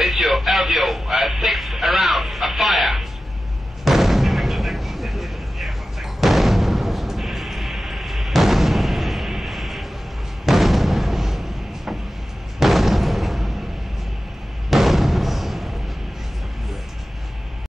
with audio.